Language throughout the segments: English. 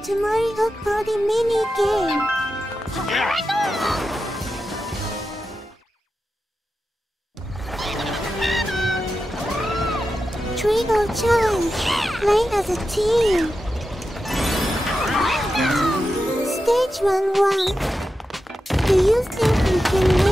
Welcome to Mario Party mini game. Trio Challenge. Play as a team. Stage 1 1. Do you think you can win?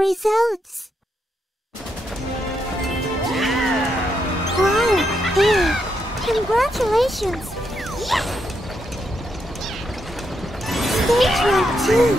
Results. Wow, hey, congratulations. Stage one two.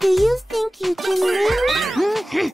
Do you think you can win?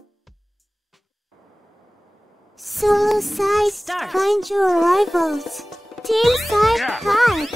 Solo side, Start. find your rivals. Team side, hide.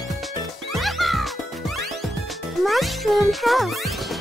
Mushroom house.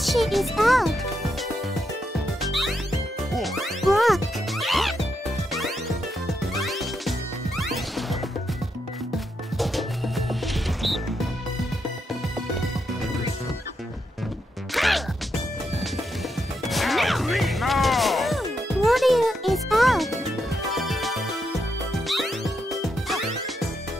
Yoshi is out. Out.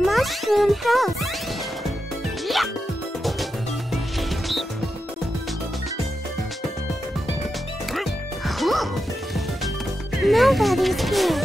Mushroom house. Nobody's here.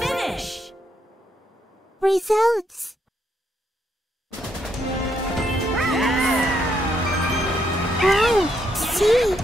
Finish. Results. Wow, see.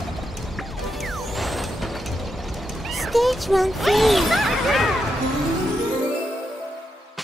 Stage one three.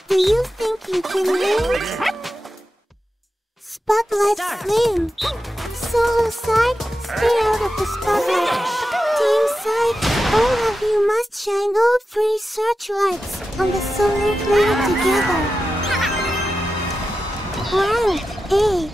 Do you think you can win? Spotlight Start. Slim. Solo side, stay out of the spotlight. Team side, all of you must shine all three searchlights on the solar player together. Round A.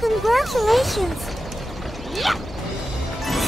Congratulations!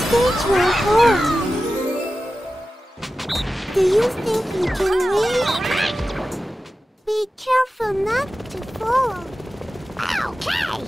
Stage one four. Do you think you can win? Be careful not to fall. Okay.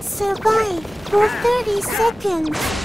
Survive for 30 seconds.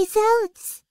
Results.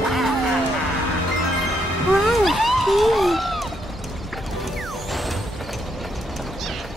Wow.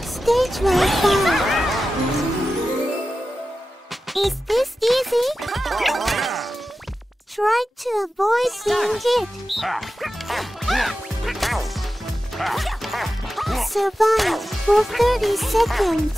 Stage one five. Is this easy? Try to avoid being hit. Survive for 30 seconds.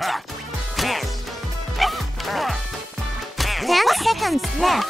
Ten seconds left.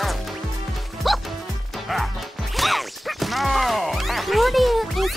Wario is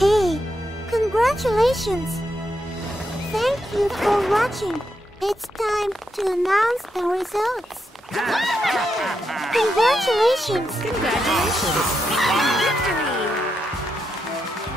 A. Congratulations. Thank you for watching. It's time to announce the results. Congratulations. Congratulations. Victory!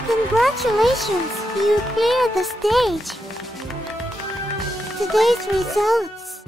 Congratulations. You cleared the stage. Today's results.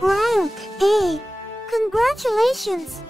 Rank A. Congratulations!